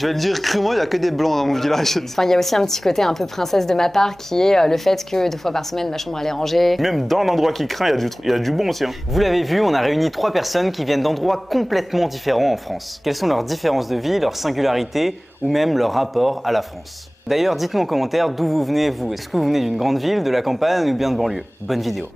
Je vais le dire crûment, il n'y a que des blancs dans mon village. Enfin, il y a aussi un petit côté un peu princesse de ma part qui est euh, le fait que deux fois par semaine ma chambre elle est rangée. Même dans l'endroit qui craint, il y, a du tr- il y a du bon aussi. hein. Vous l'avez vu, on a réuni trois personnes qui viennent d'endroits complètement différents en France. Quelles sont leurs différences de vie, leurs singularités ou même leur rapport à la France? D'ailleurs, dites-nous en commentaire d'où vous venez vous. Est-ce que vous venez d'une grande ville, de la campagne ou bien de banlieue? Bonne vidéo.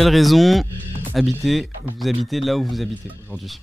Quelle raison habiter, vous habitez là où vous habitez aujourd'hui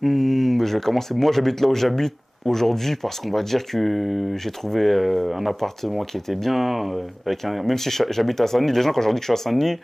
Hmm, je vais commencer. Moi, j'habite là où j'habite aujourd'hui parce qu'on va dire que j'ai trouvé euh, un appartement qui était bien. euh, avec un... Même si j'habite à Saint-Denis, les gens, quand je leur dis que je suis à Saint-Denis,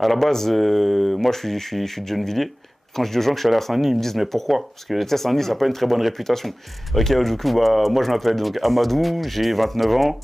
à la base, euh, moi, je suis, je, suis, je de Gennevilliers. Quand je dis aux gens que je suis allé à Saint-Denis, ils me disent Mais pourquoi? Parce que tu Saint-Denis, ça n'a pas une très bonne réputation. Ok, du coup, bah, moi, je m'appelle Amadou, j'ai 29 ans.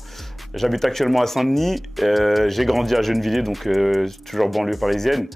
J'habite actuellement à Saint-Denis. euh, j'ai grandi à Gennevilliers, donc euh, toujours banlieue parisienne.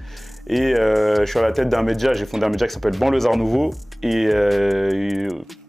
Et euh, je suis à la tête d'un média, j'ai fondé un média qui s'appelle Banlieusard Nouveau. Et,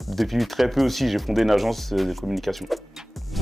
depuis très peu aussi, j'ai fondé une agence de communication.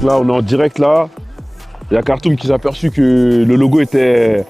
Là, on est en direct là. Il y a Khartoum qui s'est aperçu que le logo était,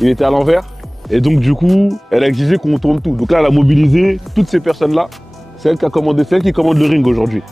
il était à l'envers. Et donc, du coup, elle a exigé qu'on tourne tout. Donc là, elle a mobilisé toutes ces personnes-là. C'est elle qui a commandé, c'est elle qui commande le ring aujourd'hui.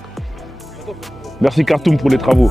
Merci Khartoum pour les travaux.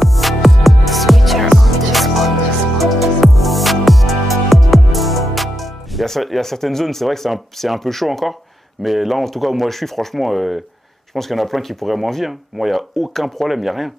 Y y a certaines zones, c'est vrai que c'est un, un peu chaud encore. Mais là, en tout cas, où moi je suis, franchement, euh, je pense qu'il y en a plein qui pourraient m'envier. hein. Moi, il n'y a aucun problème, il n'y a rien.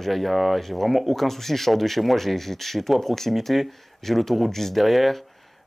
J'ai vraiment aucun souci. Je sors de chez moi, j'ai j'ai tout à proximité. J'ai l'autoroute juste derrière.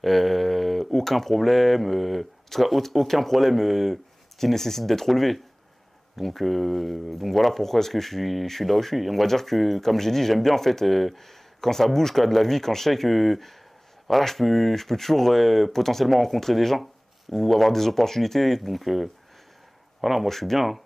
Euh, aucun problème. euh, en tout cas, au- aucun problème qui nécessite d'être relevé. Donc, donc voilà pourquoi est-ce que je suis, je suis là où je suis. Et on va dire que, comme j'ai dit, j'aime bien en fait quand ça bouge, quand de la vie, quand je sais que voilà, je peux, je peux toujours euh, potentiellement rencontrer des gens ou avoir des opportunités. Donc euh, voilà, moi je suis bien. hein.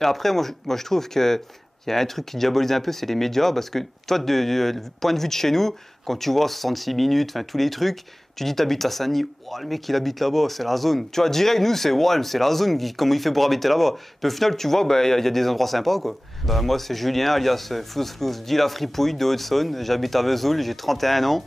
Et après, moi je, trouve qu'il y a un truc qui diabolise un peu, c'est les médias. Parce que toi, de, point de vue de chez nous, quand tu vois 66 minutes, enfin tous les trucs, tu dis t'habites à Saint-Denis, Ouah, le mec il habite là-bas, c'est la zone. Tu vois, direct, nous c'est ouais, c'est la zone, comment il fait pour habiter là-bas. Puis au final, tu vois, bah, il y, a- il des endroits sympas quoi. Bah, moi c'est Julien, alias Flous Flous, dit de Haute-Saône. J'habite à Vesoul, j'ai 31 ans.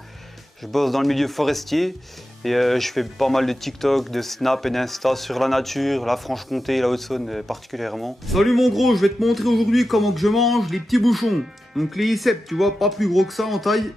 Je bosse dans le milieu forestier. Et euh, je fais pas mal de TikTok, de Snap et d'Insta sur la nature, la Franche-Comté et la Haute-Saône euh, particulièrement. Salut mon gros, je vais te montrer aujourd'hui comment que je mange les petits bouchons. Donc les ICEP, tu vois, pas plus gros que ça en taille.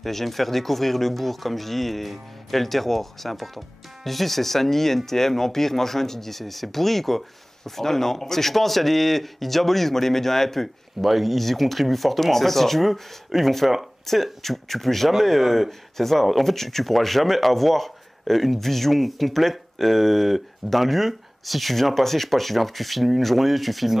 Et J'aime faire découvrir le bourg, comme je dis, et, et le terroir, c'est important. Du sud, c'est Sani, NTM, l'Empire, machin, tu te dis, c'est c'est pourri, quoi. Au final, fait- non. en fait, C'est- je pense qu'il y a des... Ils diabolisent, moi, les médias, un peu. Bah, ils y contribuent fortement. En C'est fait, ça. si tu veux, eux, ils vont faire. Tu sais, tu, tu peux jamais. euh, c'est ça. En fait, tu, tu pourras jamais avoir euh, une vision complète euh, d'un lieu si tu viens passer, je sais pas, tu viens, tu filmes une journée, tu filmes.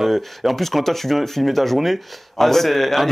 euh, et en plus, quand toi, tu viens filmer ta journée, en Ah, vrai, un,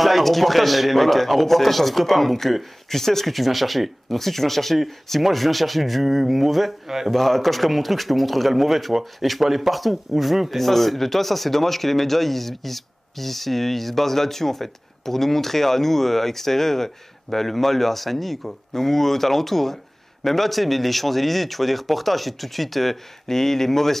reportage, prennent, voilà, un reportage, ça se prépare. Donc, euh, tu sais ce que tu viens chercher. Donc, si tu viens chercher. Si moi, je viens chercher du mauvais, Ouais. bah, quand je ferai mon truc, je te montrerai le mauvais, tu vois. Et je peux aller partout où je veux. Et Pour, ça, euh, toi, ça, c'est dommage que les médias, ils, ils- ils- ils se basent là-dessus, en fait. Pour nous montrer à nous, euh, à l'extérieur, euh, ben, le mal à Saint-Denis, quoi. Même ou aux alentours. hein. Même là, tu sais, mais les Champs-Élysées, tu vois des reportages, c'est tout de suite euh, les, les mauvaises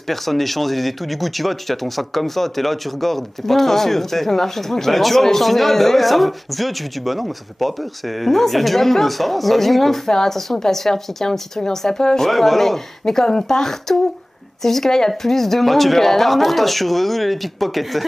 personnes des Champs-Élysées tout. Du coup, tu vas, tu as ton sac comme ça, t'es là, tu regardes, t'es pas Non, trop sûr, tu tu peux marcher Bah, tranquillement tu sur vois, les au final, bah ouais, ça, hein. final, tu te dis, bah non, mais ça fait pas peur. Il y a fait du monde, peur. ça va, Il y a du monde, faut faire attention de pas se faire piquer un petit truc dans sa poche. Ouais, quoi, voilà. mais, mais comme partout. C'est juste que là, il y a plus de Bah, monde tu que verras la pas un reportage sur Vesoul et les pickpockets.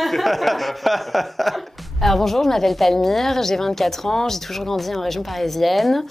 Alors bonjour, je m'appelle Palmyre, j'ai 24 ans, j'ai toujours grandi en région parisienne.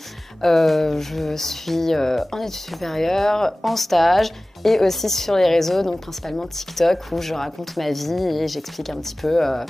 Euh, je suis euh, en études supérieures, en stage et aussi sur les réseaux, donc principalement TikTok où je raconte ma vie et j'explique un petit peu euh,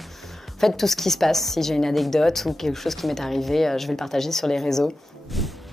tout ce qui se passe. Si j'ai une anecdote ou quelque chose qui m'est arrivé, je vais le partager sur les réseaux.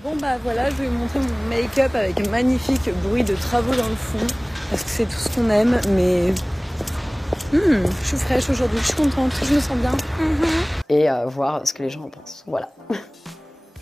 Bon bah voilà, je vais vous montrer mon make-up avec un magnifique bruit de travaux dans le fond. Parce que c'est tout ce qu'on aime, mais... Hmm, je suis fraîche aujourd'hui, je suis contente, je me sens bien. et euh, voir ce que les gens en pensent. Voilà.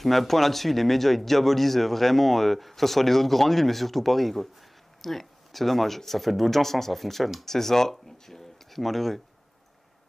Je mets un point là-dessus, les médias, ils diabolisent vraiment, euh, que ce soit les autres grandes villes, mais surtout Paris, quoi. Ouais. C'est dommage. Ça fait de l'audience, hein, ça fonctionne. C'est ça. C'est malheureux.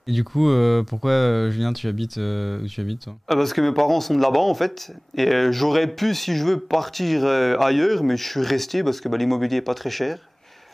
Et du coup, euh, pourquoi, euh, Julien, tu habites euh, où tu habites toi? Ah, Parce que mes parents sont de là-bas en fait, et euh, j'aurais pu, si je veux, partir euh, ailleurs, mais je suis resté parce que bah, l'immobilier est pas très cher,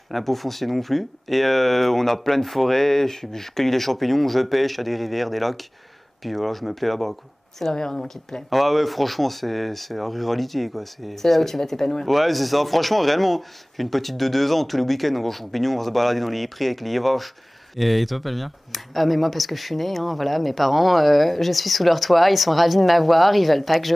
l'impôt foncier non plus, et euh, on a plein de forêts, je, je cueille les champignons, je pêche, a des rivières, des lacs, puis voilà, je me plais là-bas quoi. C'est l'environnement qui te plaît. Ah ouais, franchement, c'est c'est la ruralité, quoi. C'est C'est là où tu vas t'épanouir. Ouais, c'est ça. Franchement, réellement, j'ai une petite de deux ans, tous les week-ends, on va aux champignons, on va se balader dans les prés avec les vaches. Et, et toi, Palmire Euh, mais moi, parce que je suis née, hein, voilà, mes parents, euh, je suis sous leur toit, ils sont ravis de m'avoir, ils veulent pas que je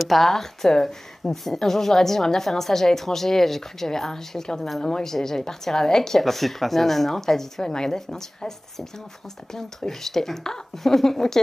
parte. Euh, un jour, je leur ai dit, j'aimerais bien faire un stage à l'étranger. J'ai cru que j'avais arraché le cœur de ma maman et que j'allais partir avec. La petite princesse. Non, non, non, pas du tout. Elle m'a regardé, elle fait, non, tu restes, c'est bien en France, t'as plein de trucs. J'étais, ah, ok.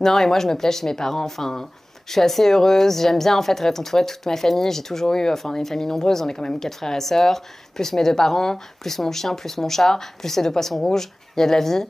Non, et moi, je me plais chez mes parents, enfin. Je suis assez heureuse, j'aime bien en fait être entourée de toute ma famille. J'ai toujours eu, enfin on est une famille nombreuse, on est quand même quatre frères et sœurs, plus mes deux parents, plus mon chien, plus mon chat, plus ces deux poissons rouges. Il y a de la vie.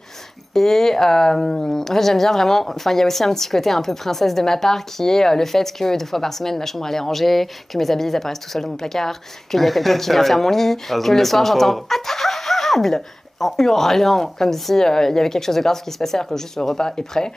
Et euh, en fait j'aime bien vraiment. Enfin il y a aussi un petit côté un peu princesse de ma part qui est euh, le fait que deux fois par semaine ma chambre elle est rangée, que mes habits apparaissent tout seuls dans mon placard, qu'il y a quelqu'un qui vient Ouais. faire mon lit, que le soir j'entends à table en hurlant comme si euh, il y avait quelque chose de grave qui se passait alors que juste le repas est prêt.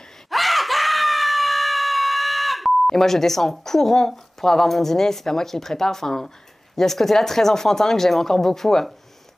Et moi, je descends en courant pour avoir mon dîner. C'est pas moi qui le prépare. Enfin, il y a ce côté-là très enfantin que j'aime encore beaucoup.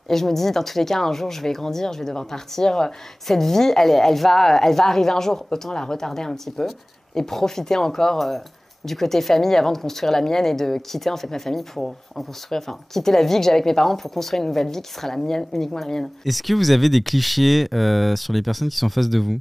Et je me dis, dans tous les cas, un jour, je vais grandir, je vais devoir partir. Cette vie, elle, va, arriver un jour. Autant la retarder un petit peu et profiter encore euh, du côté famille avant de construire la mienne et de quitter en fait ma famille pour en construire, enfin, quitter la vie que j'ai avec mes parents pour construire une nouvelle vie qui sera la mienne, uniquement la mienne. Est-ce que vous avez des clichés euh, sur les personnes qui sont face de vous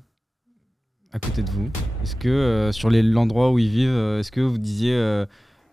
À côté de vous? Est-ce que euh, sur l'endroit où ils vivent, est-ce que vous disiez.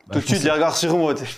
Bah, Tout de je suite, les regards sur moi. t'es- je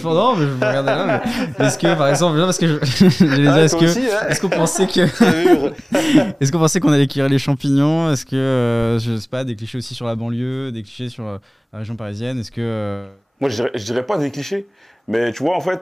pense- non, mais je me regardais là. mais Est-ce que, par exemple, non, parce que je, Ah, est-ce toi que, aussi, ouais. est-ce qu'on pensait que, est-ce qu'on pensait qu'on allait cueillir les champignons? Est-ce que, euh, je sais pas, des clichés aussi sur la banlieue, des clichés sur euh, la région parisienne? Est-ce que, euh, Moi, je dirais, je dirais pas des clichés, mais tu vois, en fait,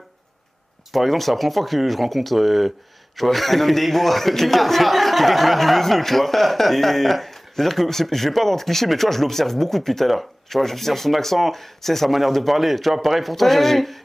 par exemple, c'est la première fois que je rencontre euh, tu vois, Un homme des bois. quelqu'un qui vient du Vesoul, tu vois. Et c'est-à-dire que je vais pas avoir de clichés, mais tu vois, je l'observe beaucoup depuis tout à l'heure. Tu vois, j'observe son accent, c'est sa manière de parler. Tu vois, pareil pour toi,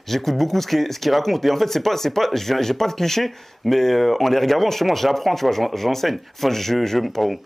j'écoute beaucoup ce qu'il raconte. Et en fait, c'est pas, c'est pas, je viens- j'ai pas de clichés, mais euh, en les regardant, justement, j'apprends, tu vois, j'en- j'enseigne. Enfin, je, je, pardon,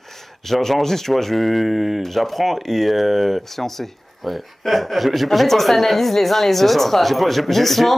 J'en- j'enregistre, tu vois, je, j'apprends et euh, Sciencé. ouais. Je- En fait, on s'analyse les uns les autres J'ai pas- j'ai-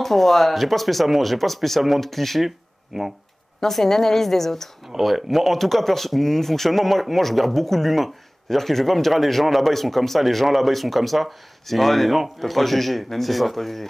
pour. euh, J'ai pas spécialement, j'ai pas spécialement de clichés, non. Non, c'est une analyse des autres. Ouais. Moi, en tout cas, mon fonctionnement, moi, moi, je regarde beaucoup l'humain. C'est-à-dire que je vais pas me dire, ah, les gens là-bas, ils sont comme ça, les gens là-bas, ils sont comme ça. C'est Ah, les- non. On peut pas juger. Même C'est ça. pas juger.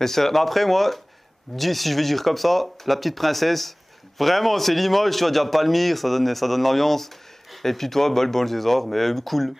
Mais c'est- mais après, moi, dis- si je vais dire comme ça, la petite princesse, vraiment, c'est l'image, tu vas dire Palmyre, ça donne, ça donne l'ambiance. Et puis toi, bah, le bon César, mais cool.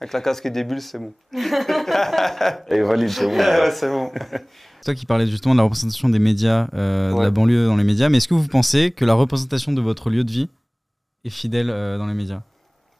Avec la casque et des bulles, c'est bon. Et valide, c'est bon. Ouais, c'est bon. Toi qui parlais justement de la représentation des médias, euh, de la banlieue dans les médias, mais est-ce que vous pensez que la représentation de votre lieu de vie est fidèle euh, dans les médias?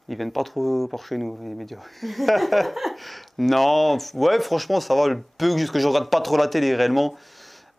Ils viennent pas trop par chez nous, les médias. non, ouais, franchement, ça va. Le peu que, que je regarde pas trop la télé réellement,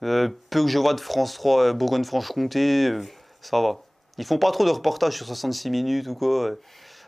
euh, peu que je vois de France 3, euh, Bourgogne-Franche-Comté, ça va. Ils font pas trop de reportages sur 66 minutes ou quoi.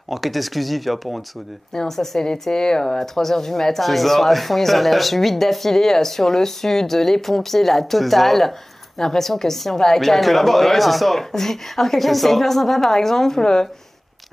Enquête exclusive, il n'y a pas en dessous. des- Non, ça c'est l'été, euh, à 3h du matin, ils ça. sont à fond, ils en lâchent 8 d'affilée euh, sur le sud, les pompiers, la totale. J'ai l'impression que si on va à Mais il Cannes, que là-bas, ouais, c'est ça. Alors que Cannes, C'est hyper sympa par exemple. euh.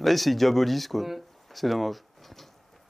Ouais, c'est diabolise, quoi. Mm. C'est dommage.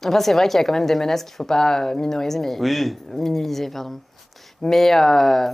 Après, c'est vrai qu'il y a quand même des menaces qu'il faut pas euh, minoriser, mais Oui. minimiser, pardon. Mais euh,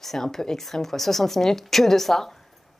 c'est un peu extrême, quoi. 66 minutes que de ça,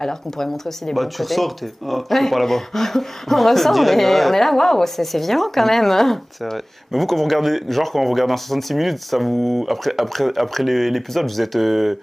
alors qu'on pourrait montrer aussi les Bah, bons tu côtés. ressors, t'es. Ah, Ouais. pas là-bas. On ressort, mais ouais. on est là, waouh, c'est c'est violent quand même. hein. C'est vrai. Mais vous, quand vous regardez, genre, quand vous regardez un 66 minutes, ça vous, après, après, après les- l'épisode, vous êtes, euh,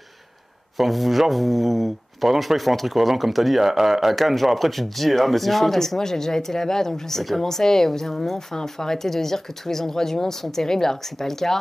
enfin, vous, genre, vous, par exemple, je sais pas, ils font un truc, par exemple, comme t'as dit, à, à, à Cannes, genre, après, tu te dis, ah, mais c'est chaud. Non, parce que moi j'ai déjà été là-bas, donc je sais Ok. comment c'est. Et au bout d'un moment, enfin, faut arrêter de dire que tous les endroits du monde sont terribles, alors que c'est pas le cas.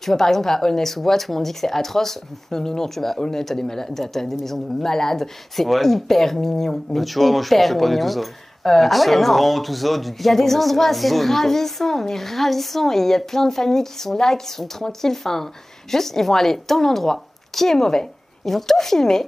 Tu vois, par exemple, à Aulnay-sous-Bois, tout le monde dit que c'est atroce. Non, non, non, tu vas à Aulnay, t'as des, malades, t'as des maisons de malades. C'est Ouais. hyper mignon. Mais Bah, tu vois, moi, je pensais pas du tout ça. Euh, ah ouais, non. Sevran, tout ça. du- Il y a des mais endroits, c'est quoi. ravissant, mais ravissant. Et il y a plein de familles qui sont là, qui sont tranquilles. Enfin, juste, ils vont aller dans l'endroit qui est mauvais. Ils vont tout filmer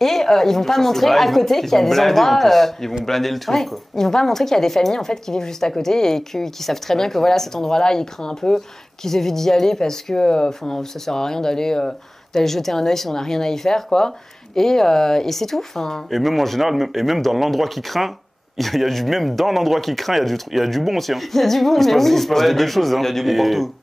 et euh, ils vont pas montrer à ils côté ils qu'il y a vont des endroits. euh, Ils vont blinder le truc, Ouais, quoi. ils vont pas montrer qu'il y a des familles en fait qui vivent juste à côté et que- qui savent très bien que voilà cet endroit-là il craint un peu, qu'ils évitent d'y aller parce que euh, enfin ça sert à rien d'aller euh, d'aller jeter un œil si on n'a rien à y faire quoi. Et, euh, et c'est tout. Enfin, Et même en général, même, et même dans l'endroit qui craint, il y a, du, même dans l'endroit qui craint, il y a du, il y a du bon aussi. hein. il y a du bon, Il se mais il se passe Ouais, des belles choses. hein. Il y a du bon Et- partout.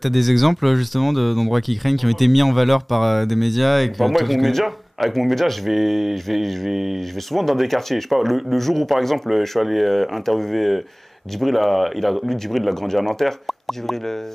T'as des exemples justement de- d'endroits qui craignent, qui ont été mis en valeur par euh, des médias et que Bah, moi, avec mon média, avec mon média, je vais, je vais, je vais, je vais souvent dans des quartiers. Je sais pas, le, le jour où, par exemple, je suis allé euh, interviewer euh, Djibril, a, il a, lui, Djibril, il a grandi à Nanterre. Djibril. euh,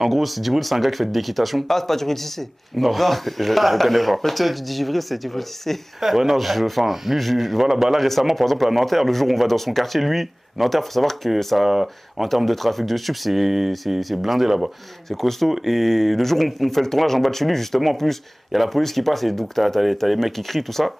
En gros, c'est- Djibril, c'est un gars qui fait de l'équitation. Ah, c'est pas Djibril Cissé. Non, je ne connais pas. Toi, tu dis Djibril, c'est Djibril Cissé. Ouais, non, je, enfin, lui, je- voilà, bah là récemment, par exemple, à Nanterre, le jour où on va dans son quartier, lui, Nanterre, faut savoir que ça, en termes de trafic de stup, c'est blindé là-bas. C'est costaud. Et le jour où on, on fait le tournage en bas de chez lui, justement, en plus, il y a la police qui passe et donc t'as as, les mecs qui crient, tout ça.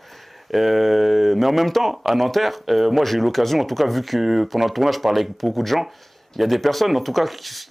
Euh, mais en même temps, à Nanterre, euh, moi j'ai eu l'occasion, en tout cas, vu que pendant le tournage, je parlais avec beaucoup de gens, il y a des personnes, en tout cas,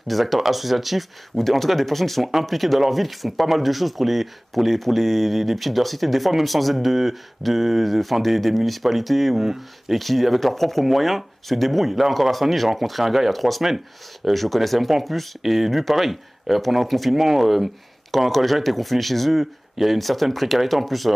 des acteurs associatifs, ou des- en tout cas des personnes qui sont impliquées dans leur ville, qui font pas mal de choses pour les, pour les, pour les, les- les petites de leur cité, des fois même sans aide de, de, de- enfin, des, des municipalités, ou, et qui, avec leurs propres moyens, se débrouillent. Là encore à Saint-Denis, j'ai rencontré un gars il y a trois semaines, euh, je connaissais même pas en plus, et lui pareil, euh, pendant le confinement, euh, quand, quand les gens étaient confinés chez eux, il y a une certaine précarité en plus en,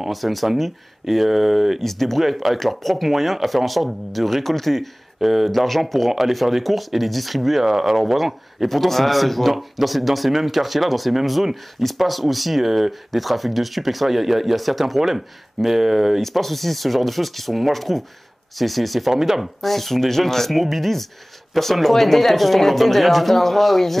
en Seine-Saint-Denis, et euh, ils se débrouillent avec, avec leurs propres moyens à faire en sorte de récolter euh, de l'argent pour aller faire des courses et les distribuer à, à leurs voisins. Et pourtant, c'est- dans, dans ces, dans ces mêmes quartiers-là, dans ces mêmes zones, il se passe aussi euh, des trafics de stupes, etc. Il y a, il y a- il y a certains problèmes. Mais euh, il se passe aussi ce genre de choses qui sont, moi je trouve, c'est- formidable. Ouais. Ce sont des jeunes qui se mobilisent. Personne ne leur Pour demande quoi que ce soit, on leur donne rien leur- du tout. C'est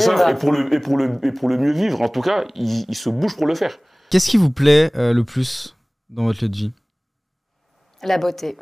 ça, et pour, le, et, pour le, et pour le mieux vivre, en tout cas, ils, ils se bougent pour le faire. Qu'est-ce qui vous plaît euh, le plus dans votre lieu de vie? La beauté.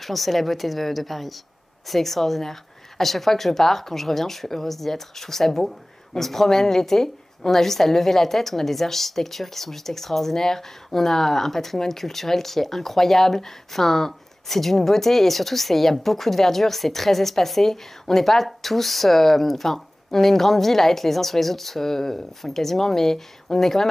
Je pense que c'est la beauté de, Paris. C'est extraordinaire. À chaque fois que je pars, quand je reviens, je suis heureuse d'y être. Je trouve ça beau. On se promène l'été, on a juste à lever la tête, on a des architectures qui sont juste extraordinaires, on a un patrimoine culturel qui est incroyable. Enfin, c'est d'une beauté et surtout, il y a beaucoup de verdure, c'est très espacé. On n'est pas tous. euh, Enfin, on est une grande ville à être les uns sur les autres, euh, quasiment, mais on est quand même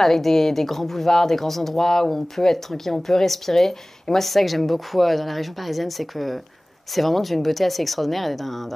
avec des, grands boulevards, des grands endroits où on peut être tranquille, on peut respirer. Et moi, c'est ça que j'aime beaucoup euh, dans la région parisienne, c'est que c'est vraiment d'une beauté assez extraordinaire et d'un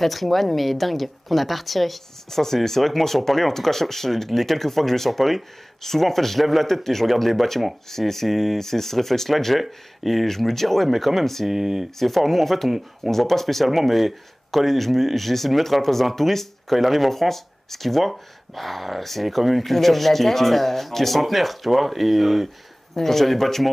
patrimoine, mais dingue, qu'on n'a pas retiré. Ça, c'est c'est vrai que moi, sur Paris, en tout cas, je- je- les quelques fois que je vais sur Paris, souvent, en fait, je lève la tête et je regarde les bâtiments. C'est c'est- c'est ce réflexe-là que j'ai. Et je me dis, ah ouais, mais quand même, c'est c'est fort. Nous, en fait, on ne le voit pas spécialement, mais quand les- je me- j'essaie de me mettre à la place d'un touriste, quand il arrive en France, ce qu'il voit, bah, c'est quand même une culture qui, tête. qui- euh, qui est centenaire, tu vois. Et quand il y a des bâtiments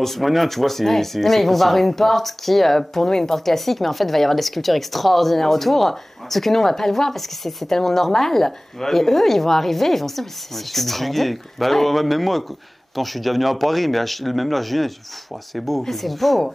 haussmanniens, tu vois, c'est. Ouais. c'est- Non, mais ils vont voir une porte qui, euh, pour nous, est une porte classique, mais en fait, il va y avoir des sculptures extraordinaires autour. Ce que nous, on va pas le voir parce que c'est tellement normal. Et eux, ils vont arriver, ils vont se dire, mais c'est extraordinaire. Bah, Ouais. ouais, même moi. Attends, je suis déjà venu à Paris, mais même là, je viens, ouais, c'est beau. C'est beau.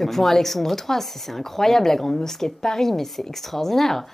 Le pont. Alexandre III, c'est incroyable, la grande mosquée de Paris, mais c'est extraordinaire.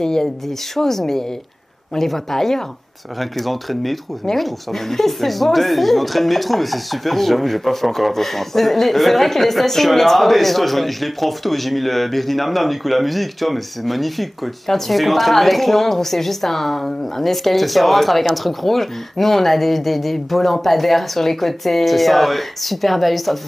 Il y a des choses, mais on les voit pas ailleurs. Rien que les entrées de métro, Mais je oui. trouve ça magnifique. C'est Les- beau aussi. Les entrées de métro, mais c'est super beau. J'avoue, j'ai pas fait encore attention à ça. C'est vrai que les Je stations suis de métro, toi, je, je les prends en photo, mais j'ai mis le Birdie Namnam, du coup, la musique, tu vois, mais c'est magnifique, quoi. Quand tu compares avec métro. Londres où c'est juste un, un escalier qui ça, rentre ouais. Mm. avec un truc rouge, nous on a des, des, des beaux lampadaires sur les côtés, C'est ça, euh, ouais. super balustrades, Enfin,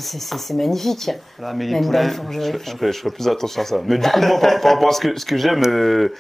c'est- magnifique. Là, mais les fourgerie. Je, je ferai, je ferai plus attention à ça. Mais du coup, moi, par, rapport à ce que, ce que j'aime euh,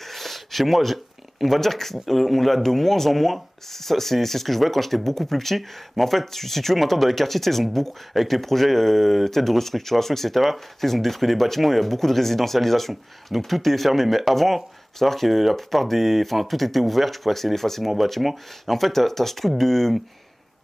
chez moi, j'ai- on va dire qu'on l'a de moins en moins. C'est ce que je voyais quand j'étais beaucoup plus petit. Mais en fait, si tu veux, maintenant, dans les quartiers, ils ont beaucoup, avec les projets euh, de restructuration, etc., ils ont détruit des bâtiments, il y a beaucoup de résidentialisation. Donc tout est fermé. Mais avant, faut savoir que la plupart des. Enfin, tout était ouvert, tu pouvais accéder facilement au bâtiment. Et en fait, tu as, ce truc de.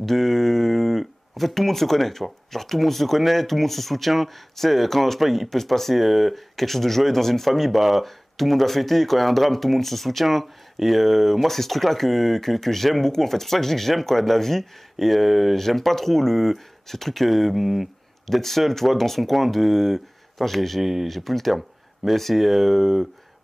de en fait, tout le monde se connaît, tu vois. Genre, tout le monde se connaît, tout le monde se soutient. Tu sais, quand, je sais pas, il peut se passer euh, quelque chose de joyeux dans une famille, bah, tout le monde va fêter. Quand il y a un drame, tout le monde se soutient. Et euh, moi, c'est ce truc-là que, que, j'aime beaucoup, en fait. C'est pour ça que je dis que j'aime quand il y a de la vie. Et euh, j'aime pas trop le, ce truc euh, d'être seul, tu vois, dans son coin de... Attends, j'ai- plus le terme. Mais c'est...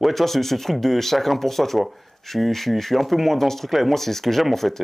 ouais, tu vois, ce, ce truc de chacun pour soi, tu vois. Je je, je suis un peu moins dans ce truc-là. Et moi, c'est ce que j'aime, en fait.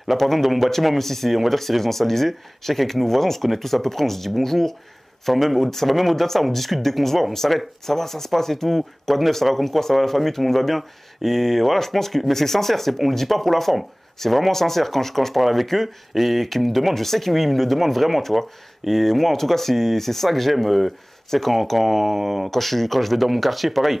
Là, par exemple, dans mon bâtiment, même si on va dire c'est résidentialisé, je sais qu'avec nos voisins, on se connaît tous à peu près, on se dit bonjour. Enfin, même, ça va même au-delà de ça, on discute dès qu'on se voit, on s'arrête, ça va, ça se passe et tout. Quoi de neuf, ça raconte quoi, ça va la famille, tout le monde va bien. Et voilà, je pense que. Mais c'est sincère, c'est, on le dit pas pour la forme. C'est vraiment sincère quand je, quand je parle avec eux et qu'ils me demandent, je sais qu'ils me le demandent vraiment, tu vois. Et moi, en tout cas, c'est, c'est ça que j'aime. euh, Tu sais, quand, quand, quand, je, quand je vais dans mon quartier, pareil,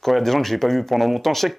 quand il y a des gens que j'ai pas vus pendant longtemps, je sais que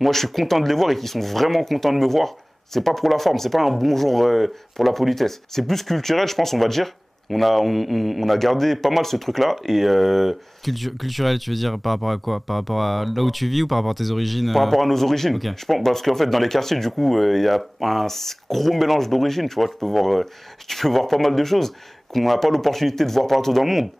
moi, je suis content de les voir et qu'ils sont vraiment contents de me voir. C'est pas pour la forme, c'est pas un bonjour euh, pour la politesse. C'est plus culturel, je pense, on va dire. On a, on, a gardé pas mal ce truc-là et euh, Cultu- Culturel, tu veux dire par rapport à quoi? Par rapport à là où tu vis ou par rapport à tes origines par euh, rapport à nos origines. ok. Je pense parce qu'en fait dans les quartiers du coup euh, il y a un gros mélange d'origines. Tu vois, tu peux voir, euh, tu peux voir pas mal de choses qu'on n'a pas l'opportunité de voir partout dans le monde.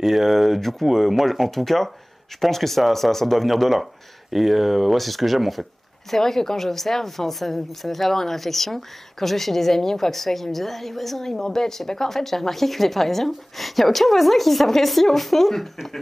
Et euh, du coup, euh, moi en tout cas, Je pense que ça, ça, ça doit venir de là. Et euh, ouais, c'est ce que j'aime en fait. C'est vrai que quand j'observe, enfin, ça, ça me fait avoir une réflexion. Quand je chez des amis ou quoi que ce soit qui me disent ah, les voisins, ils m'embêtent, je sais pas quoi. En fait, j'ai remarqué que les Parisiens, il n'y a aucun voisin qui s'apprécie au fond.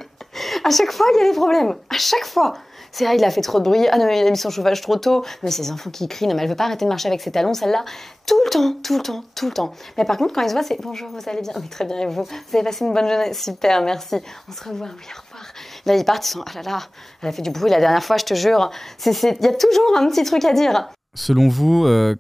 à chaque fois, il y a des problèmes. À chaque fois. C'est ah, il a fait trop de bruit. Ah non, mais il a mis son chauffage trop tôt. Mais ces enfants qui crient, non, mais elle veut pas arrêter de marcher avec ses talons, celle-là. Tout le temps, tout le temps, tout le temps. Mais par contre, quand ils se voient, c'est bonjour, vous allez bien Oui, très bien, et vous? Vous avez passé une bonne journée Super, merci. On se revoit, oui, au revoir. Là, ils partent, ils sont ah là là, elle a fait du bruit la dernière fois, je te jure. C'est- c'est- Il y a toujours un petit truc à dire. Selon vous, euh,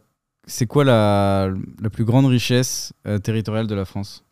c'est quoi la, la plus grande richesse euh, territoriale de la France?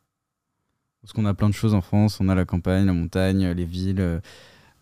Parce qu'on a plein de choses en France, on a la campagne, la montagne, les villes, euh,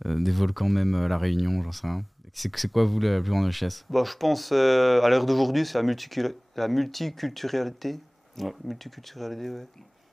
des volcans même, euh, la Réunion, j'en sais rien. C'est quoi, vous, la plus grande richesse? Bah, je pense, euh, à l'heure d'aujourd'hui, c'est la, multicul- la multiculturalité. Ouais. Multiculturalité, ouais.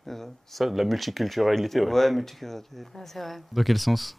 C'est ça. Ça, de la multiculturalité, ouais. Ouais, multiculturalité. Ah, c'est vrai. Dans quel sens?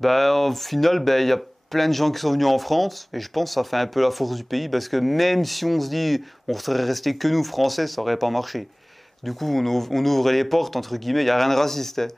Bah, au final, ben, il y a plein de gens qui sont venus en France, et je pense que ça fait un peu la force du pays, parce que même si on se dit on serait resté que nous, Français, ça aurait pas marché. Du coup, on ouvre, on ouvre les portes, entre guillemets, il n'y a rien de raciste. hein.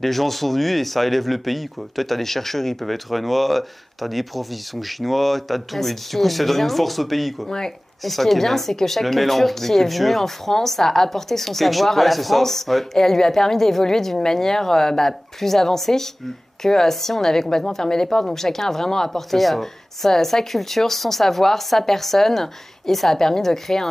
Les gens sont venus et ça élève le pays. Quoi. Toi, tu as des chercheurs, ils peuvent être renois, tu as des profs, ils sont chinois, tu as tout. Et du coup, ça donne une force au pays. Quoi. Ouais. Et ce qui est bien, c'est que chaque culture qui est venue en France a apporté son savoir chose- à la France ouais. et elle lui a permis d'évoluer d'une manière euh, bah, plus avancée Mm. Que euh, si on avait complètement fermé les portes. Donc chacun a vraiment apporté euh, sa, sa culture, son savoir, sa personne et ça a permis de créer un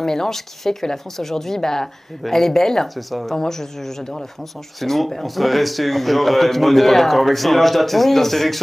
mélange qui fait que la France aujourd'hui, bah, Ben, elle est belle. C'est ça. ouais. Enfin, moi, j'adore la France. hein, je Sinon, super. on serait resté genre euh, mode n'est pas Et, d'accord avec ça. d'Aste-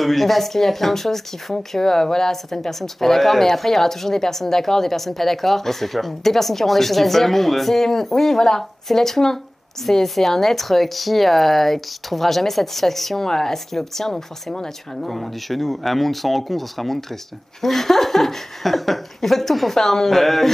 Oui. Parce qu'il y a plein de choses qui font que euh, voilà, certaines personnes ne sont pas Ouais. d'accord, mais après, il y aura toujours des personnes d'accord, des personnes pas d'accord, Ouais, c'est clair. des personnes qui auront des choses à dire. le monde. hein. C'est oui, voilà, c'est l'être humain. C'est c'est un être qui euh, qui trouvera jamais satisfaction à, à ce qu'il obtient, donc forcément, naturellement, Comme on euh, dit chez nous, un monde sans rencontre, ça serait un monde triste. il faut tout pour faire un monde. Euh,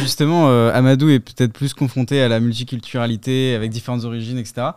Justement, euh, Amadou est peut-être plus confronté à la multiculturalité avec différentes origines, etc.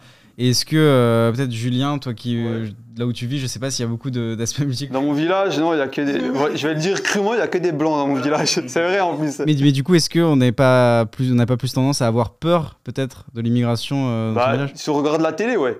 Et est-ce que euh, peut-être Julien, toi qui euh, là où tu vis, je sais pas s'il y a beaucoup d'aspects multiculturels. Dans mon village, non, il y a que des. Je vais le dire crûment, il y a que des blancs dans mon village. C'est vrai en plus. Mais, mais du coup, est-ce qu'on n'est pas plus, on n'a pas plus tendance à avoir peur peut-être de l'immigration euh, dans ton Bah, village? si tu regardes la télé, ouais.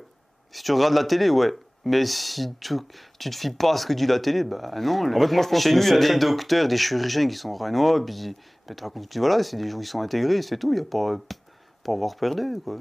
Si tu regardes la télé, ouais. Mais si tu, tu te fies pas à ce que dit la télé, bah non. le- En fait, moi, je pense Chez nous, il y a des docteurs, des chirurgiens qui sont renois, puis bah, tu racontes, voilà, c'est des gens qui sont intégrés, c'est tout, il n'y a pas, pas à avoir perdé, quoi.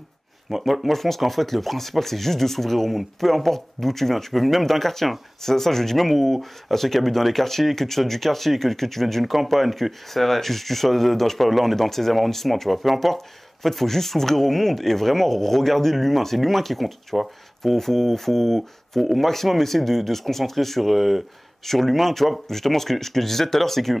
Moi, moi- moi, je pense qu'en fait, le principal, c'est juste de s'ouvrir au monde. Peu importe d'où tu viens. Tu peux même d'un quartier. hein. Ça, ça, je dis même aux- à ceux qui habitent dans les quartiers, que tu sois du quartier, que, que tu viennes d'une campagne, que vrai. tu, tu sois dans, je sais pas, là, on est dans le 16e arrondissement, tu vois. Peu importe. En fait, il faut juste s'ouvrir au monde et vraiment regarder l'humain. C'est l'humain qui compte, tu vois. Faut, faut, faut, faut au maximum essayer de, de se concentrer sur, euh, sur l'humain, tu vois. Justement, ce que, ce que je disais tout à l'heure, c'est que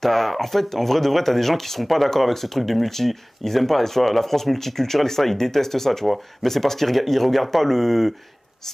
T'as- en fait, en vrai de vrai, tu as des gens qui sont pas d'accord avec ce truc de multi. Ils aiment pas, tu vois, la France multiculturelle, ça, ils détestent ça, tu vois. Mais c'est parce qu'ils ils regardent pas le.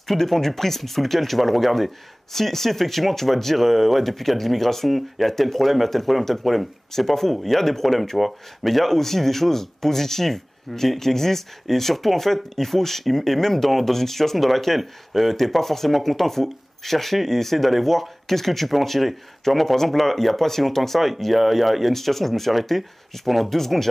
Tout dépend du prisme sous lequel tu vas le regarder. Si, si effectivement tu vas te dire, euh, ouais, depuis qu'il y a de l'immigration, il y a tel problème, il y a tel problème, tel problème, c'est pas faux. Il y a des problèmes, tu vois. Mais il y a aussi des choses positives qui, qui existent. Et surtout, en fait, il faut. Et même dans, dans une situation dans laquelle euh, t'es pas forcément content, il faut chercher et essayer d'aller voir qu'est-ce que tu peux en tirer. Tu vois, moi, par exemple, là, il n'y a pas si longtemps que ça, il y a, il y a- il y a une situation, je me suis arrêté, juste pendant deux secondes, j'ai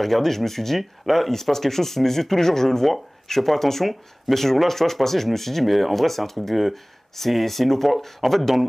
regardé, je me suis dit, là, il se passe quelque chose sous mes yeux, tous les jours, je le vois, je fais pas attention, mais ce jour-là, tu vois, je passais, je me suis dit, mais en vrai, c'est un truc, euh, c'est une oppor- En fait, dans le-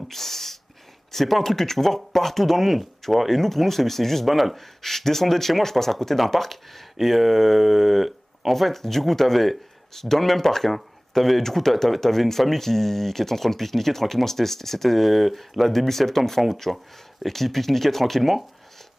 c'est pas un truc que tu peux voir partout dans le monde, tu vois. Et nous, pour nous, c'est c'est juste banal. Je descendais de chez moi, je passe à côté d'un parc, et euh, en fait, du coup, tu avais, dans le même parc, hein, T'avais, du coup, t'avais, t'avais une famille qui, qui était en train de pique-niquer tranquillement. C'était, euh, là, début septembre, fin août, tu vois. Et qui pique-niquait tranquillement.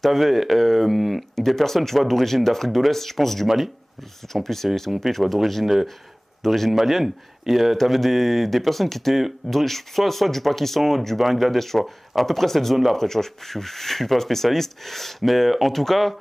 T'avais euh, des personnes, tu vois, d'origine d'Afrique de l'Est, je pense du Mali. En plus, c'est, mon pays, tu vois, d'origine, euh, d'origine malienne. Et euh, t'avais des, des personnes qui étaient soit, soit du Pakistan, du Bangladesh, tu vois. À peu près cette zone-là, après, tu vois. Je, je suis pas spécialiste. Mais en tout cas,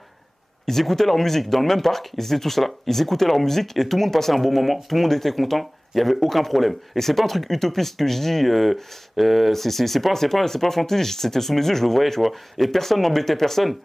ils écoutaient leur musique dans le même parc, ils étaient tous là. Ils écoutaient leur musique et tout le monde passait un bon moment, tout le monde était content, il n'y avait aucun problème. Et c'est pas un truc utopiste que je dis, euh, euh, c'est- pas, pas, pas fantaisie, c'était sous mes yeux, je le voyais, tu vois. Et personne n'embêtait personne.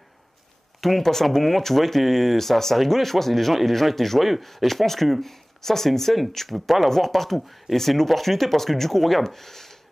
Tout le monde passait un bon moment, tu voyais que ça, ça rigolait, tu vois, et les, gens, et les gens étaient joyeux. Et je pense que ça, c'est une scène, tu peux pas la voir partout. Et c'est une opportunité parce que du coup, regarde,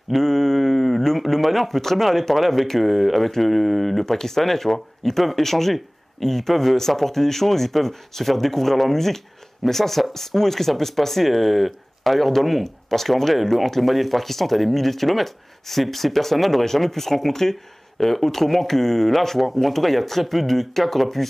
le, le, le Malien peut très bien aller parler avec, euh, avec le, le Pakistanais, tu vois. Ils peuvent échanger, ils peuvent s'apporter des choses, ils peuvent se faire découvrir leur musique. Mais ça, ça où est-ce que ça peut se passer euh, ailleurs dans le monde. Parce qu'en vrai, le- entre le Mali et le Pakistan, tu as des milliers de kilomètres. Ces, ces personnes-là n'auraient jamais pu se rencontrer euh, autrement que là, tu vois. Ou en tout cas, il y a très peu de cas qui auraient pu.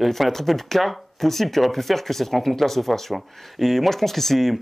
euh, Enfin, il y a très peu de cas possibles qui auraient pu faire que cette rencontre-là se fasse, tu vois. Et moi, je pense que c'est.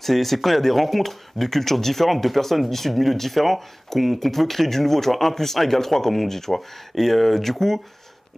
C'est quand il y a des rencontres de cultures différentes, de personnes issues de milieux différents, qu'on qu'on peut créer du nouveau, tu vois. 1 plus 1 égale 3, comme on dit, tu vois. Et euh, du coup,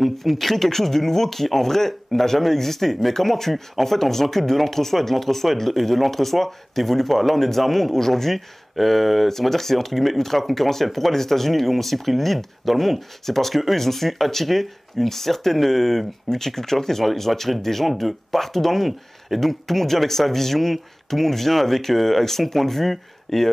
on, crée quelque chose de nouveau qui, en vrai, n'a jamais existé. Mais comment tu. En fait, en faisant que de l'entre-soi et de l'entre-soi et de, l'entre-soi, t'évolues pas? Là, on est dans un monde, aujourd'hui, euh, on va dire que c'est entre guillemets ultra concurrentiel. Pourquoi les États-Unis ont aussi pris le lead dans le monde? C'est parce que eux, ils ont su attirer une certaine euh, multiculturalité. Ils ont, attiré des gens de partout dans le monde. Et donc, tout le monde vient avec sa vision, tout le monde vient avec, euh, avec son point de vue. Et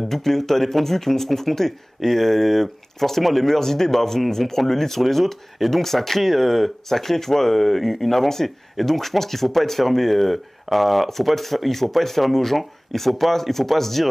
donc, tu as des points de vue qui vont se confronter. Et euh, forcément, les meilleures idées bah, vont, prendre le lead sur les autres. Et donc, ça crée, euh, ça crée tu vois, euh, une, avancée. Et donc, je pense qu'il faut pas être fermé euh, à, faut pas être, il faut pas être fermé aux gens. Il faut, pas- il faut pas se dire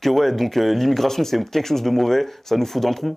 que ouais, donc l'immigration, c'est quelque chose de mauvais, ça nous fout dans le trou.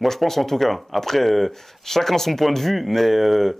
Moi, je pense en tout cas. Après, chacun son point de vue, mais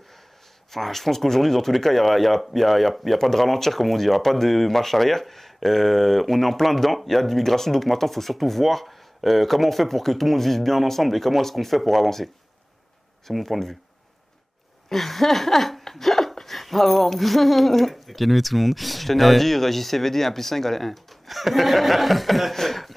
je pense qu'aujourd'hui, dans tous les cas, il y a, y a- y a- y pas de ralentir, comme on dit. Il n'y a pas de marche arrière. On est en plein dedans. Il y a de l'immigration, donc maintenant, il faut surtout voir euh, comment on fait pour que tout le monde vive bien ensemble et comment est-ce qu'on fait pour avancer? C'est mon point de vue. Bravo. Calmez tout le monde. Je tenais à Euh, dire JCVD 1 plus 5 égale 1. Ah,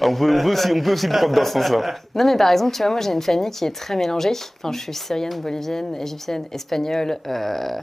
on, peut, on, peut aussi, on peut aussi le prendre dans ce sens-là. Non, mais par exemple, tu vois, moi j'ai une famille qui est très mélangée. Enfin, je suis syrienne, bolivienne, égyptienne, espagnole. Euh...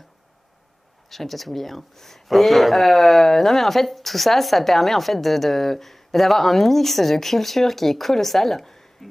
J'en ai peut-être oublié. Hein. Enfin, Et euh, non, mais en fait, tout ça, ça permet en fait de, de- d'avoir un mix de cultures qui est colossal.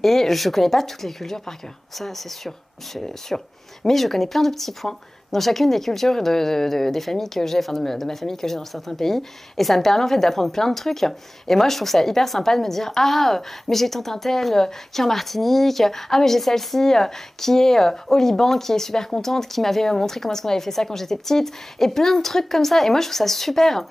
Et je connais pas toutes les cultures par cœur. Ça, c'est sûr, c'est sûr. Mais je connais plein de petits points dans chacune des cultures de, de- de- des familles que j'ai, enfin de, ma- famille que j'ai dans certains pays. Et ça me permet en fait d'apprendre plein de trucs. Et moi, je trouve ça hyper sympa de me dire Ah, mais j'ai tante un tel euh, qui est en Martinique. Ah, mais j'ai celle-ci euh, qui est euh, au Liban, qui est super contente, qui m'avait montré comment est-ce qu'on avait fait ça quand j'étais petite. Et plein de trucs comme ça. Et moi, je trouve ça super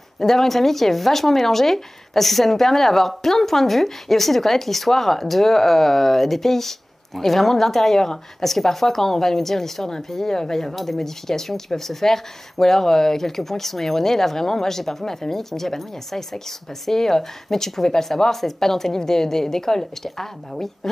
d'avoir une famille qui est vachement mélangée parce que ça nous permet d'avoir plein de points de vue et aussi de connaître l'histoire de, des pays. Et vraiment de l'intérieur. Parce que parfois, quand on va nous dire l'histoire d'un pays, il va y avoir des modifications qui peuvent se faire, ou alors euh, quelques points qui sont erronés. Là, vraiment, moi, j'ai parfois ma famille qui me dit Ah bah non, il y a ça et ça qui se sont passés, euh, mais tu pouvais pas le savoir, c'est pas dans tes livres d'é- d'é- d'école. Et j'étais Ah bah oui.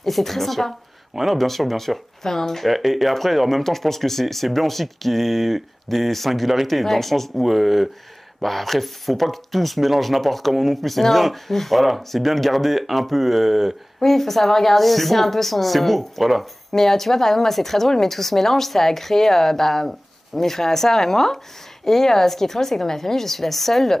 et c'est très Bien sympa. Ouais, non, bien sûr, bien sûr. Enfin, Et, après, en même temps, je pense que c'est bien aussi qu'il y ait des singularités, dans le sens où, euh, bah, après, faut pas que tout se mélange n'importe comment non plus. C'est bien, voilà, c'est bien de garder un peu. euh, oui, il faut savoir garder aussi beau, un peu son. C'est beau, voilà. Mais euh, tu vois, par exemple, moi, c'est très drôle, mais tout ce mélange, ça a créé euh, bah, mes frères et sœurs et moi. Et ce qui est drôle, c'est que dans ma famille, je suis la seule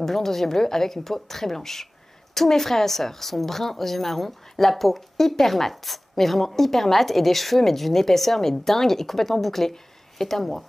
blonde aux yeux bleus avec une peau très blanche. Tous mes frères et sœurs sont bruns aux yeux marrons, la peau hyper mate, mais vraiment hyper mate, et des cheveux, mais d'une épaisseur, mais dingue, et complètement bouclés. Et à moi.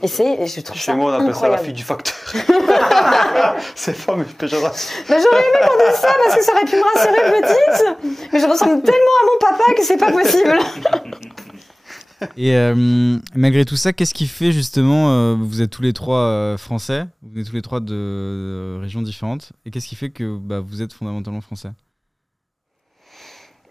Et c'est, je trouve Chez ça moi, on appelle incroyable. ça la fille du facteur. c'est pas mais péjoratif. Bah, j'aurais aimé qu'on dise ça parce que ça aurait pu me rassurer petite, mais je ressemble tellement à mon papa que c'est pas possible. Et euh, malgré tout ça, qu'est-ce qui fait justement, euh, vous êtes tous les trois euh, français, vous venez tous les trois de, de régions différentes, et qu'est-ce qui fait que bah, vous êtes fondamentalement français?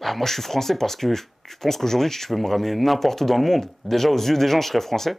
Ah, moi, je suis français parce que je pense qu'aujourd'hui, tu peux me ramener n'importe où dans le monde. Déjà, aux yeux des gens, je serais français,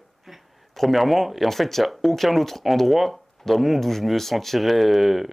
premièrement. Et en fait, il n'y a aucun autre endroit dans le monde où je me sentirais euh,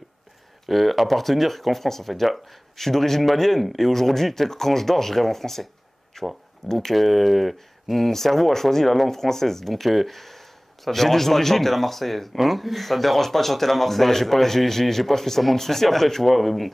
euh, appartenir qu'en France, en fait. A- je suis d'origine malienne et aujourd'hui, quand je dors, je rêve en français. Tu vois. Donc, euh, mon cerveau a choisi la langue française. Donc, J'ai dérange des pas de origines. chanter la Marseillaise. hein? Ça te dérange pas de chanter la bah, Marseillaise. j'ai pas, j'ai, j'ai- j'ai pas spécialement de soucis après, tu vois, mais bon.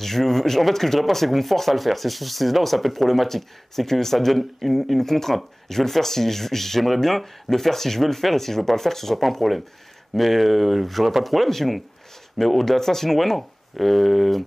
En fait, ce que je voudrais pas, c'est qu'on me force à le faire. C'est, là où ça peut être problématique. C'est que ça devienne une, contrainte. Je vais le faire si j'aimerais bien le faire si je veux le faire et si je veux pas le faire, que ce soit pas un problème. Mais euh, j'aurais pas de problème sinon. Mais au-delà de ça, sinon, ouais, non. Euh,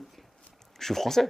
je suis français.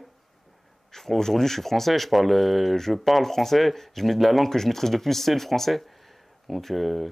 Aujourd'hui, je suis français. Je parle, euh, je parle français. Je mets la langue que je maîtrise le plus, c'est le français. Donc, euh,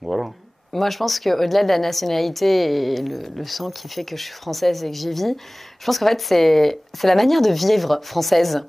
voilà. Moi, je pense qu'au-delà de la nationalité et le, sang qui fait que je suis française et que j'y vis, je pense qu'en fait, c'est la manière de vivre française.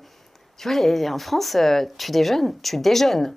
Tu vois, en France, euh, tu déjeunes, tu déjeunes.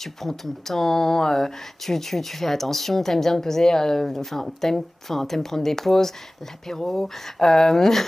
Tu prends ton temps, euh, tu, tu, tu fais attention, t'aimes bien te poser, euh, enfin, t'aimes, enfin, t'aimes prendre des pauses, l'apéro. euh,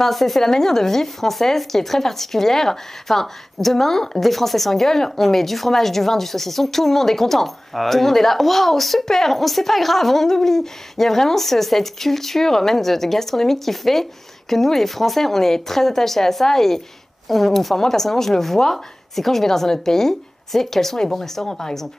Enfin, c'est c'est la manière de vivre française qui est très particulière. Enfin, demain, des Français s'engueulent, on met du fromage, du vin, du saucisson, tout le monde est content. Ah Tout le oui. monde est là, waouh, super, on sait pas grave, on oublie. Il y a vraiment ce- cette culture, même de, de gastronomique, qui fait que nous, les Français, on est très attachés à ça. Et on- enfin, moi, personnellement, je le vois, c'est quand je vais dans un autre pays, c'est quels sont les bons restaurants, par exemple.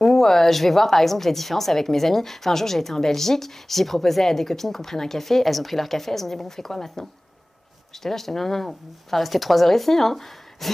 Ou euh, je vais voir, par exemple, les différences avec mes amis. Enfin, un jour, j'ai été en Belgique, j'ai proposé à des copines qu'on prenne un café, elles ont pris leur café, elles ont dit, bon, on fait quoi maintenant? J'étais là, j'étais non, non, non, on va rester trois heures ici. Hein.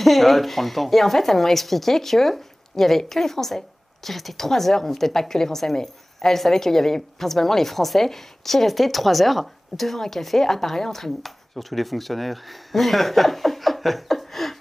Ah, prends le temps. Et en fait, elles m'ont expliqué qu'il y avait que les Français qui restaient trois heures, bon, peut-être pas que les Français, mais elles savaient qu'il y avait principalement les Français qui restaient trois heures devant un café à parler entre amis. Surtout les fonctionnaires.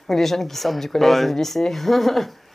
Ou les jeunes qui sortent du collège Ouais. ou du lycée.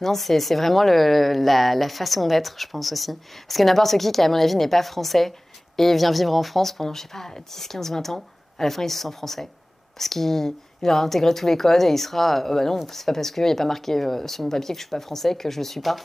non, c'est vraiment le- la, la façon d'être, je pense aussi. Parce que n'importe qui qui, à mon avis, n'est pas français et vient vivre en France pendant, je sais pas, 10, 15, 20 ans, à la fin, il se sent français. Parce qu'il il aura intégré tous les codes et il sera. euh, bah non, c'est pas parce qu'il n'y a pas marqué euh, sur mon papier que je suis pas français que je le suis pas.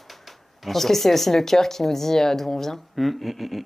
Je pense sûr. que c'est aussi le cœur qui nous dit euh, d'où on vient. Mm, mm, mm.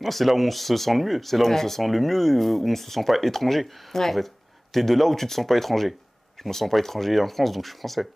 Non, c'est là où on se sent le mieux. C'est là où Ouais. on se sent le mieux, où on se sent pas étranger. Ouais. En fait, t'es de là où tu te sens pas étranger. Je me sens pas étranger en France, donc je suis français.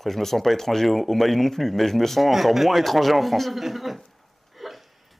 Après, je me sens pas étranger au, au Mali non plus, mais je me sens encore moins étranger en France.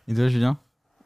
Et toi, Julien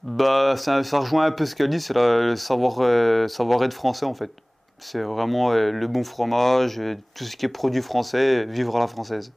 Bah, ça, ça rejoint un peu ce qu'elle dit, c'est le savoir, euh, savoir être français en fait. C'est vraiment euh, le bon fromage, euh, tout ce qui est produit français, vivre à la française.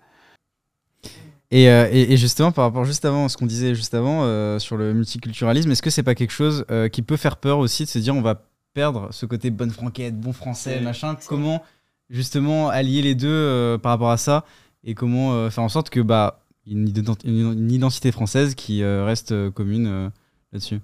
Et, euh, et- et justement, par rapport juste avant, ce qu'on disait juste avant euh, sur le multiculturalisme, est-ce que c'est pas quelque chose euh, qui peut faire peur aussi de se dire on va perdre ce côté bonne franquette, bon français, machin? Comment justement allier les deux euh, par rapport à ça et comment euh, faire en sorte que bah une, ident- une- identité française qui euh, reste euh, commune euh, là-dessus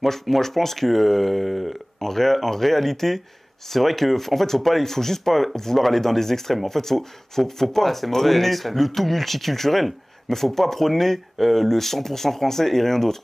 Moi, je, moi, je pense que euh, en, ré- en réalité, c'est vrai que en fait, faut pas, il faut juste pas vouloir aller dans les extrêmes. En fait, faut, faut, faut pas Ah, mauvais, prôner le tout multiculturel, mais faut pas prôner euh, le 100% français et rien d'autre.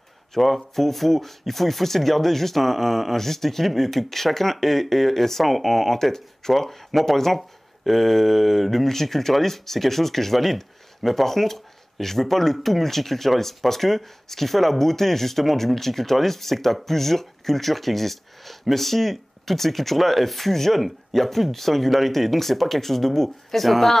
Tu vois, faut, faut, essayer de garder juste un, juste équilibre et que chacun ait, ait- ça en, en tête. Tu vois, moi, par exemple, euh, le multiculturalisme, c'est quelque chose que je valide. Mais par contre, je veux pas le tout multiculturalisme. Parce que ce qui fait la beauté, justement, du multiculturalisme, c'est que tu as plusieurs cultures qui existent. Mais si toutes ces cultures-là, elles fusionnent, il n'y a plus de singularité. Donc, c'est pas quelque chose de beau. Fait, C'est faut un- pas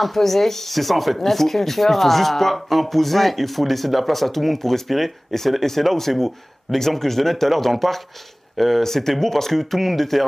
imposer. c'est ça en fait. Il Notre faut, il faut, il faut à- juste pas imposer, Ouais. il faut laisser de la place à tout le monde pour respirer. Et c'est là où c'est beau. L'exemple que je donnais tout à l'heure dans le parc, euh, c'était beau parce que tout le monde était,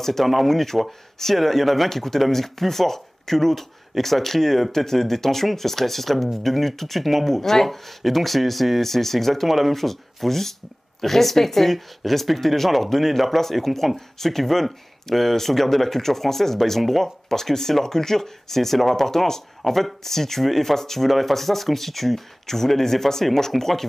c'était en harmonie, tu vois. Si il y en avait un qui écoutait la musique plus fort que l'autre et que ça créait euh, peut-être des tensions, ce serait, ce serait devenu tout de suite moins beau, tu vois. Et donc c'est- c'est c'est- c'est exactement la même chose. Il faut juste Respecter. respecter, respecter les gens, leur donner de la place et comprendre. Ceux qui veulent euh, sauvegarder la culture française, bah, ils ont le droit, parce que c'est leur culture, c'est leur appartenance. En fait, si tu veux, effacer, tu veux leur effacer ça, c'est comme si tu, tu voulais les effacer. Et moi, je comprends qu'ils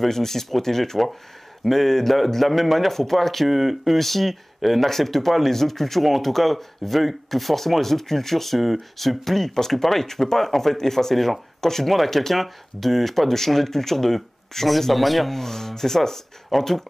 veuillent aussi se protéger, tu vois. Mais de la, de la même manière, faut pas que eux aussi euh, n'acceptent pas les autres cultures, ou en tout cas veuillent que forcément les autres cultures se, se plient. Parce que pareil, tu peux pas en fait effacer les gens. Quand tu demandes à quelqu'un de, je sais pas, de changer de culture, de changer sa manière, euh, c'est ça. En tout,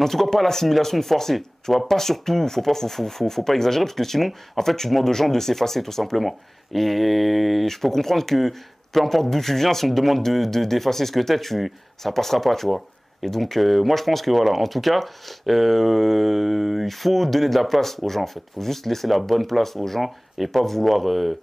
en tout cas, pas l'assimilation forcée. Tu vois, pas surtout, faut pas, faut, faut, faut, pas exagérer parce que sinon, en fait, tu demandes aux gens de s'effacer tout simplement. Et je peux comprendre que peu importe d'où tu viens, si on te demande de, de- d'effacer ce que t'es, tu, ça passera pas, tu vois. Et donc, euh, moi, je pense que voilà, en tout cas, euh, il faut donner de la place aux gens, en fait. Il faut juste laisser la bonne place aux gens et pas vouloir, euh,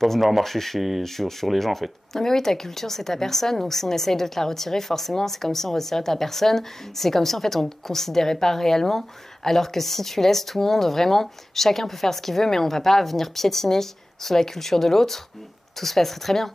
pas vouloir marcher chez, sur, sur les gens, en fait. Non mais oui, ta culture, c'est ta personne. Donc si on essaye de te la retirer, forcément, c'est comme si on retirait ta personne. C'est comme si en fait on ne te considérait pas réellement. Alors que si tu laisses tout le monde, vraiment, chacun peut faire ce qu'il veut, mais on va pas venir piétiner sur la culture de l'autre. Tout se passerait très bien.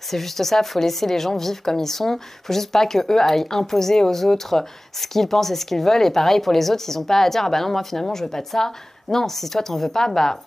C'est juste ça, faut laisser les gens vivre comme ils sont. faut juste pas que eux aillent imposer aux autres ce qu'ils pensent et ce qu'ils veulent. Et pareil pour les autres, ils ont pas à dire ah bah non moi finalement je veux pas de ça. Non, si toi t'en veux pas, bah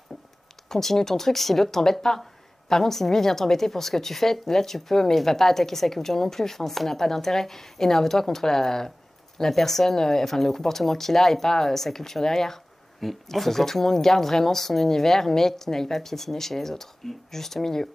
continue ton truc si l'autre t'embête pas. Par contre, si lui vient t'embêter pour ce que tu fais, là tu peux, mais va pas attaquer sa culture non plus. Enfin, ça n'a pas d'intérêt. Énerve-toi contre la, la personne, euh, enfin le comportement qu'il a et pas euh, sa culture derrière. Mm. Il faut que ça. tout le monde garde vraiment son univers, mais qu'il n'aille pas piétiner chez les autres. Mm. Juste au milieu.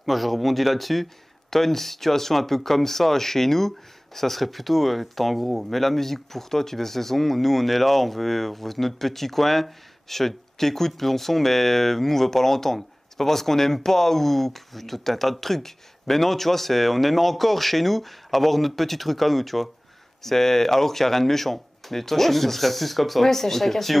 Moi, je rebondis là-dessus. Toi, une situation un peu comme ça chez nous, ça serait plutôt, euh, t'es en gros, mets la musique pour toi, tu veux ce son. Nous, on est là, on veut, on veut notre petit coin. Je t'écoute ton son, mais euh, nous, on veut pas l'entendre. Pas parce qu'on n'aime pas ou tout un tas de trucs. Mais non, tu vois, c'est, on aime encore chez nous avoir notre petit truc à nous, tu vois. C'est, alors qu'il n'y a rien de méchant. Mais toi, Ouais, chez nous, ça serait plus comme ça. Ouais, c'est Ok. chacun Tu son-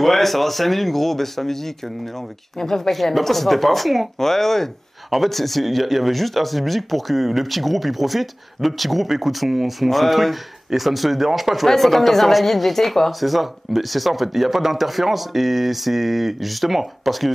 ouais, ça va 5 minutes, gros, baisse la musique, on est là, on veut. Mais après, faut pas qu'il la Mais mette après, c'était pas à fond. hein. Ouais, ouais. En fait, il y, y avait juste assez de musique pour que le petit groupe il profite, le petit groupe écoute son, son, son Ouais, truc ouais. et ça ne se dérange pas. Tu vois, Ouais, y c'est comme les invalides d'été, quoi. C'est ça. Mais C'est ça en fait. Il n'y a pas d'interférence et c'est justement parce que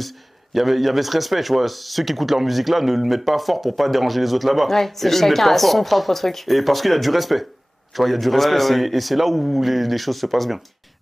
y avait, il y avait ce respect, tu vois. Ceux qui écoutent leur musique là ne le mettent pas fort pour pas déranger les autres là-bas. Ouais, c'est chacun a son propre truc. Et parce qu'il y a du respect. Tu vois, il y a du respect ouais. et c'est là où les, les choses se passent bien.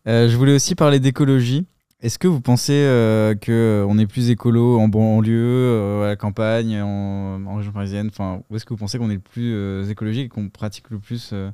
Euh, je voulais aussi parler d'écologie. Est-ce que vous pensez euh, que on est plus écolo en banlieue, euh, à la campagne, en, en région parisienne? Enfin, où est-ce que vous pensez qu'on est le plus euh, écologique et qu'on pratique le plus, euh,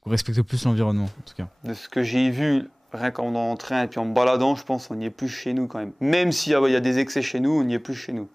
qu'on respecte le plus l'environnement, en tout cas? De ce que j'ai vu, rien qu'en en train et puis en baladant, je pense qu'on n'y est plus chez nous quand même. Même s'il y, a- il y a des excès chez nous, on n'y est plus chez nous.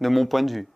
De mon point de vue.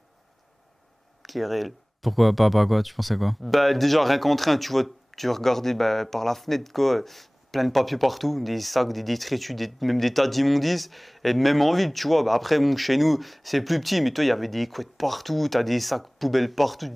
Qui est réel. Pourquoi Par rapport à quoi Tu penses à quoi? Bah, déjà, rien qu'en train, tu vois, tu regardais bah, par la fenêtre, quoi, plein de papier partout, des sacs, des détritus, des- même des tas d'immondices, et même en ville, tu vois. Bah, après, bon, chez nous, c'est plus petit, mais toi, il y avait des couettes partout, tu as des sacs poubelles partout.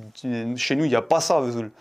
Chez nous, il n'y a pas ça, Vesoul.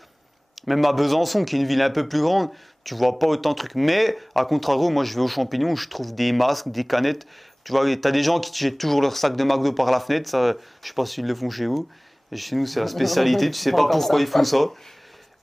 Même à Besançon, qui est une ville un peu plus grande, tu vois pas autant de trucs. Mais, à contrario, moi, je vais aux champignons, je trouve des masques, des canettes. Tu vois, tu as des gens qui jettent toujours leur sac de McDo par la fenêtre, ça, je sais pas s'ils le font chez vous. Chez nous, c'est la spécialité, tu sais Pas pourquoi ils font ça.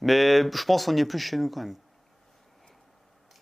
Mais je pense qu'on n'y est plus chez nous quand même.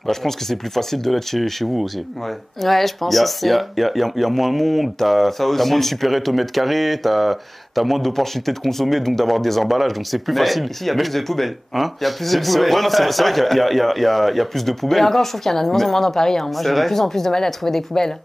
Bah, je pense que c'est plus facile de l'être chez, chez vous aussi. Ouais. Ouais, je pense Il y a, aussi. il y a- il y a- il y a- il y a moins de monde, tu as, aussi. moins de supérettes au mètre carré, tu as, moins d'opportunités de consommer, donc d'avoir des emballages, donc c'est plus Mais facile. ici, il y a plus de poubelles. Hein Il y a plus de poubelles. c'est- vrai qu'il y a- il y, a- il y a- il y a- il y a plus de Et poubelles. encore, je trouve qu'il y en a de moins Mais- en moins dans Paris. hein. Moi, j'ai de plus en plus de mal à trouver des poubelles.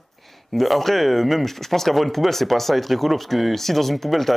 Mais après, même, je je pense qu'avoir une poubelle, c'est pas ça être écolo, parce que si dans une poubelle, tu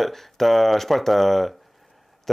as, je sais pas, t'as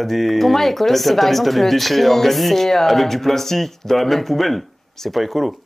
as des. Pour moi, écolo, t'as- c'est t'as par exemple t'as des le déchets organiques euh, avec du plastique dans la même poubelle. C'est pas écolo.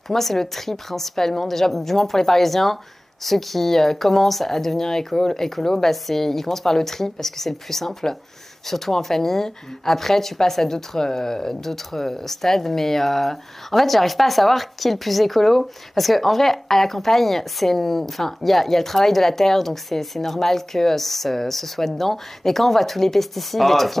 Pour moi, c'est le tri principalement. Déjà, du moins pour les Parisiens, ceux qui euh, commencent à devenir écolo, écolo bah, c'est- ils commencent par le tri parce que c'est le plus simple, surtout en famille. Après, tu passes à d'autres euh, d'autres euh, stades, mais euh, en fait, j'arrive pas à savoir qui est le plus écolo parce que en vrai, à la campagne, c'est, une- enfin, il y a, il y a le travail de la terre, donc c'est c'est normal que euh, ce, ce soit dedans. Mais quand on voit tous les pesticides Ah, et tout qui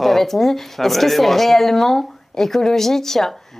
peuvent être mis, est-ce que c'est réellement écologique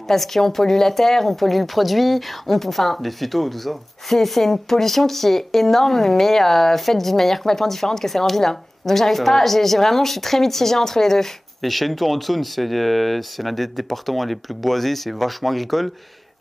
parce qu'on pollue la terre, on pollue le produit, on, enfin, Les phytos, tout ça. c'est c'est une pollution qui est énorme, mais euh, faite d'une manière complètement différente que celle en ville. hein. Donc j'arrive pas, vrai. j'ai j'ai vraiment, je suis très mitigée entre les deux. Et chez nous, en Saône, c'est euh, c'est l'un des départements les plus boisés, c'est vachement agricole.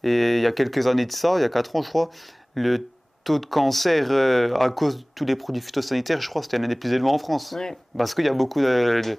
Et il y a quelques années de ça, il y a 4 ans, je crois, le taux de cancer euh, à cause de tous les produits phytosanitaires, je crois, c'était l'un des plus élevés en France. Ouais. Parce qu'il y a beaucoup de, de-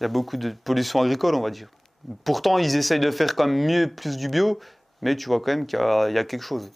il y a beaucoup de pollution agricole, on va dire. Pourtant, ils essayent de faire quand même mieux, plus du bio, mais tu vois quand même qu'il y, a- il y a quelque chose.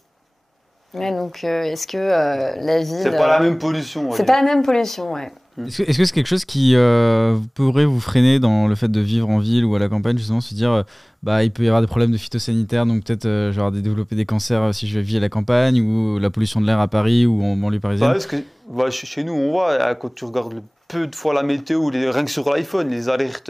Ouais, donc euh, est-ce que euh, la ville. C'est pas la euh, même pollution. C'est pas la même pollution, ouais. Est-ce que c'est quelque chose qui euh, pourrait vous freiner dans le fait de vivre en ville ou à la campagne, justement, se dire, euh, bah, il peut y avoir des problèmes de phytosanitaire, donc peut-être euh, genre de développer des cancers euh, si je vis à la campagne, ou la pollution de l'air à Paris ou en banlieue Bah, parisienne parce que bah, chez nous, on voit, quand tu regardes peu de fois la météo, les, rien que sur l'iPhone, les alertes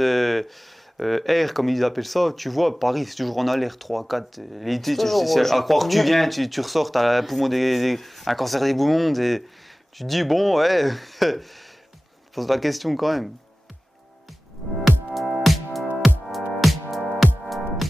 euh, euh, air, comme ils appellent ça, tu vois, Paris, c'est toujours en alerte 3, 4. L'été, tu- Toujours c'est- c'est- rouge. à croire que tu viens, tu, tu ressors, tu as un, poumon des, des- un cancer des poumons, et tu te dis, bon, ouais, pose la question quand même.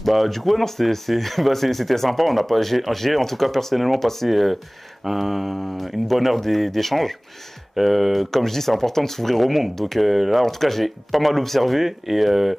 Bah, du coup, ouais, non, c'était c'est- bah, c'est- c'était sympa. On a pas, j'ai, j'ai, en tout cas personnellement passé euh, un- une bonne heure d'é- d'échange. Euh, comme je dis, c'est important de s'ouvrir au monde. Donc euh, là, en tout cas, j'ai pas mal observé et euh,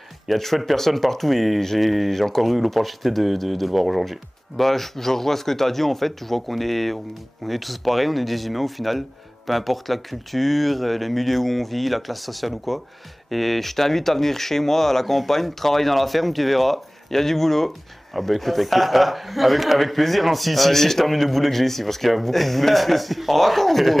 il y a de chouettes personnes partout et j'ai encore eu l'opportunité de, le voir aujourd'hui. Bah, je, je ce que tu as dit en fait. Je vois qu'on est, on est tous pareils, on est des humains au final. Peu importe la culture, euh, le milieu où on vit, la classe sociale ou quoi. Et je t'invite à venir chez moi à la campagne, travailler dans la ferme, tu verras. Il y a du boulot. Ah bah écoute, avec, ah, avec, avec plaisir hein, si, si, Allez. si je termine le boulot que j'ai ici, parce qu'il y a beaucoup de boulot ici. En vacances, gros.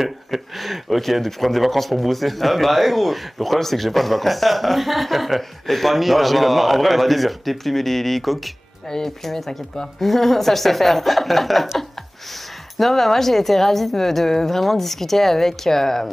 ok, donc je prends des vacances pour bosser. ah bah, ouais, gros. Le problème, c'est que j'ai pas de vacances. Et parmi, Non, elle j'ai- va, non, en vrai, elle va avec plaisir. dé- déplumer les, les coques. Allez, plumer, t'inquiète pas. ça, je sais faire. non, bah moi, j'ai été ravie de, de vraiment discuter avec, euh,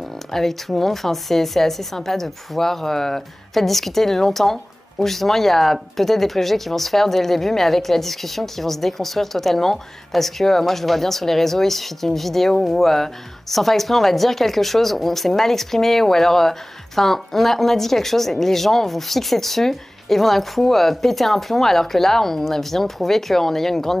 avec tout le monde. Enfin, c'est c'est assez sympa de pouvoir euh, en fait, discuter longtemps où justement il y a peut-être des préjugés qui vont se faire dès le début, mais avec la discussion qui vont se déconstruire totalement. Parce que euh, moi je le vois bien sur les réseaux, il suffit d'une vidéo où, euh, sans faire exprès, on va dire quelque chose, où on s'est mal exprimé, ou alors, euh, enfin, on, a, on a dit quelque chose, et les gens vont fixer dessus. Et vont d'un coup péter un plomb, alors que là, on vient de prouver qu'en ayant une grande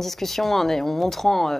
discussion, en, montrant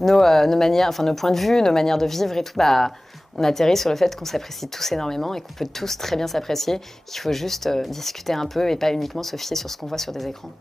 nos, nos manières, enfin nos points de vue, nos manières de vivre et tout, bah, on atterrit sur le fait qu'on s'apprécie tous énormément et qu'on peut tous très bien s'apprécier, qu'il faut juste euh, discuter un peu et pas uniquement se fier sur ce qu'on voit sur des écrans.